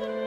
you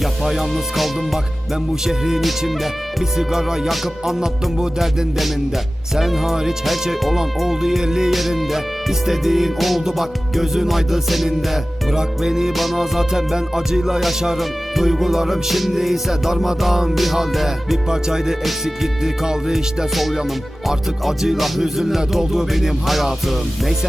Yapayalnız kaldım bak ben bu şehrin içinde. Bir sigara yakıp anlattım bu derdin deminde. Sen hariç her şey olan oldu yerli yerinde. İstediğin oldu bak gözün aydın senin de Bırak beni bana zaten ben acıyla yaşarım. Duygularım şimdi ise darmadağın bir halde. Bir parçaydı eksik gitti kaldı işte sol yanım. Artık acıyla hüzünle doldu benim hayatım. Neyse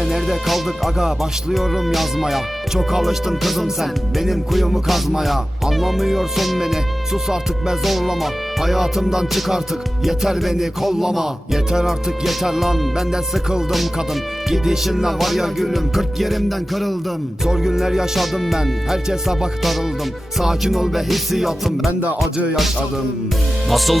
nerede kaldık aga? Başlıyorum yazmaya. Çok alıştın kızım sen benim kuyumu kazmaya. Anlamıyorsun beni sus artık be zorlama. Hayatımdan çık artık yeter beni kollama. Yeter artık yeter lan benden sıkıldım kadın. Gidişinle var ya gülüm 40 yerimden kırıldım. Zor günler yaşadım ben. Herkese bak darıldım Sakin ol be hissiyatım. Ben de acı yaşadım. Nasıl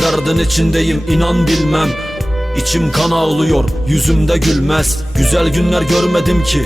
derdin içindeyim inan bilmem. İçim kan ağlıyor yüzümde gülmez. Güzel günler görmedim ki.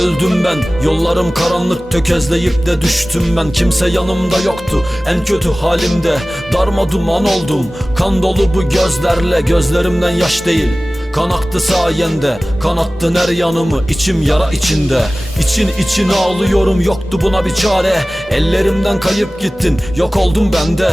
Öldüm ben yollarım karanlık tökezleyip de düştüm ben. Kimse yanımda yoktu en kötü halimde. Darma duman oldum kan dolu bu gözlerle. Gözlerimden yaş değil Kan aktı sayende Kanattın her yanımı içim yara içinde. İçin için ağlıyorum yoktu buna bir çare. Ellerimden kayıp gittin yok oldum ben de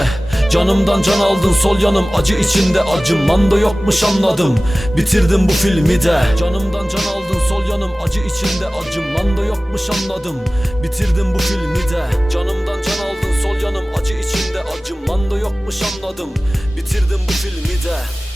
Canımdan can aldın sol yanım acı içinde. Acıman da yokmuş anladım. Bitirdim bu filmi de. Canımdan can aldın sol yanım acı içinde. Acıman da yokmuş anladım. Bitirdim bu filmi de. Canımdan can aldın sol yanım acı içinde. Acıman da yokmuş anladım. Bitirdim bu filmi de